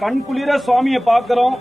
கண் குளிர சுவாமியை பார்க்கிறோம்.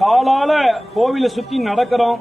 காலால கோவிலை சுத்தி நடக்கிறோம்.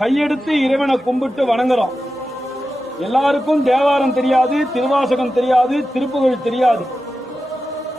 கையெடுத்து இறைவனை கும்பிட்டு வணங்குறோம். எல்லாருக்கும் தேவாரம் தெரியாது திருவாசகம் தெரியாது திருப்புகழ் தெரியாது.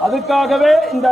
அதுக்காகவே இந்த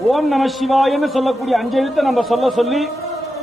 ஓம் நம சிவாயன்னு சொல்லக்கூடிய அஞ்செழுத்தை நம்ம சொல்ல சொல்லி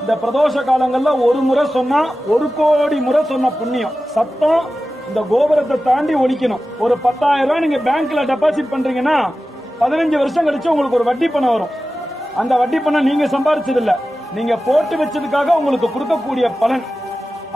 இந்த பிரதோஷ காலங்கள்ல ஒரு முறை சொன்னா ஒரு கோடி முறை சொன்ன புண்ணியம். சத்தம் இந்த கோபுரத்தை தாண்டி ஒழிக்கணும் ஒரு பத்தாயிரம் ரூபாய் நீங்க பேங்க்ல டெபாசிட் பண்றீங்கன்னா பதினஞ்சு வருஷம் கழிச்சு உங்களுக்கு ஒரு வட்டி பணம் வரும். அந்த வட்டி பணம் நீங்க சம்பாரிச்சது இல்ல நீங்க போட்டு வச்சதுக்காக உங்களுக்கு கொடுக்கக்கூடிய பலன்.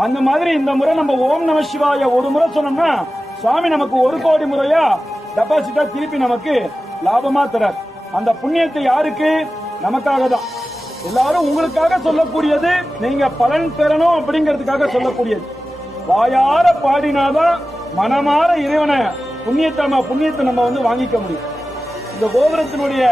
அந்த மாதிரி இந்த முறை நம்ம ஓம் நம சிவாய ஒரு முறை சொன்னோம்னா சுவாமி நமக்கு ஒரு கோடி முறையா டெபாசிட்டா திருப்பி நமக்கு லாபமா தரார். அந்த புண்ணியத்தை யாருக்கு? நமக்காக தான். எல்லாரும் உங்களுக்காக சொல்லக்கூடியது நீங்க பலன் பெறணும் அப்படிங்கிறதுக்காக சொல்லக்கூடியது. வாயார பாடினாதான் மனமாற இறைவனை புண்ணியத்தை நம்ம புண்ணியத்தை நம்ம வந்து வாங்கிக்க முடியும். இந்த கோபுரத்தினுடைய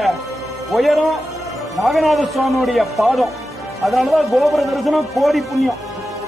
உயரம் நாகநாத சுவாமியுடைய பாதம். அதனாலதான் கோபுர தரிசனம் கோடி புண்ணியம்.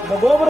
இந்த கோபுர